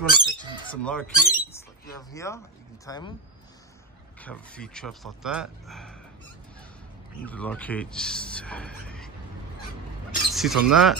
you want to catch some lorikeets, like you have here, you can tame them. Have a few traps like that. The lorikeet just sits on that,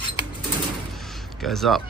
goes up